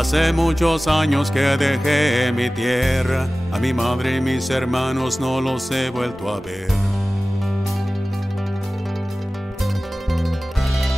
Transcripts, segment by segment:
Hace muchos años que dejé mi tierra, a mi madre y mis hermanos no los he vuelto a ver.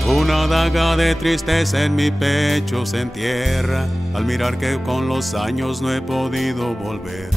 Una daga de tristeza en mi pecho se entierra al mirar que con los años no he podido volver.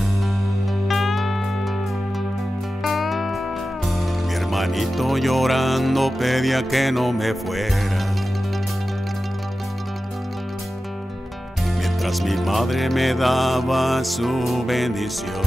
Mi hermanito llorando pedía que no me fuera. Mientras mi madre me daba su bendición.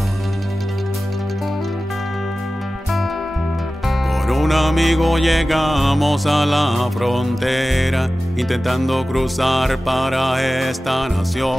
Por un amigo llegamos a la frontera, intentando cruzar para esta nación.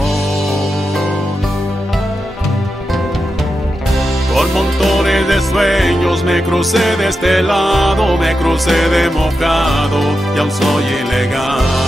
Con montones de sueños me crucé de este lado, me crucé de mojado y aún soy ilegal.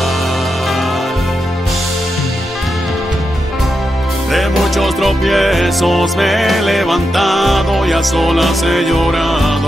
Muchos tropiezos me he levantado y a solas he llorado.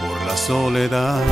Por la soledad.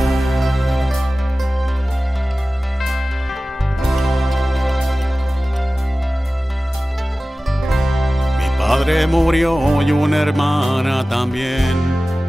Mi padre murió y una hermana también.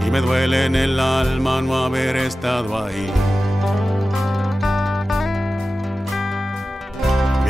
Y me duele en el alma no haber estado ahí.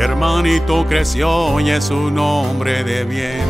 Hermanito creció y es un hombre de bien.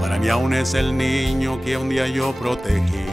Para mí aún es el niño que un día yo protegí.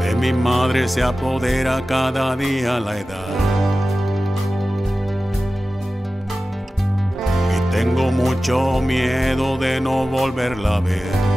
De mi madre se apodera cada día la edad. Y tengo mucho miedo de no volverla a ver.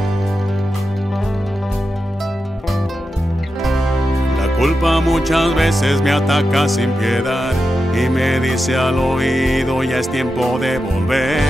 Culpa muchas veces me ataca sin piedad y me dice al oído ya es tiempo de volver.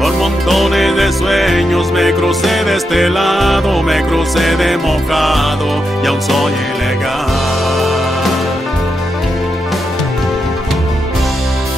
Con montones de sueños me crucé de este lado, me crucé de mojado y aún soy ilegal.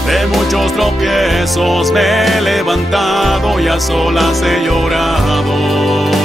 De muchos tropiezos me he levantado y a solas he llorado.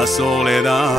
La soledad.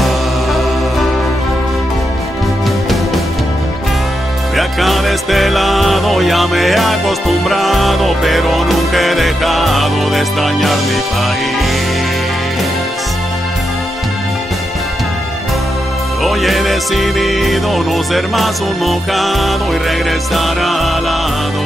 De acá de este lado ya me he acostumbrado, pero nunca he dejado de extrañar mi país. Hoy he decidido no ser más un mojado y regresar al lado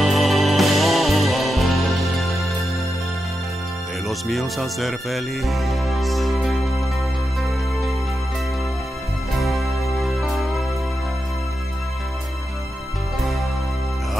de los míos a ser feliz.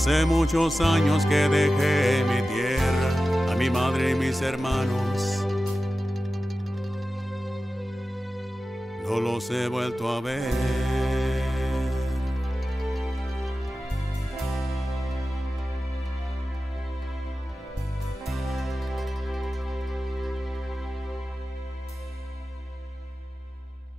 Hace muchos años que dejé mi tierra, a mi madre y mis hermanos. No los he vuelto a ver.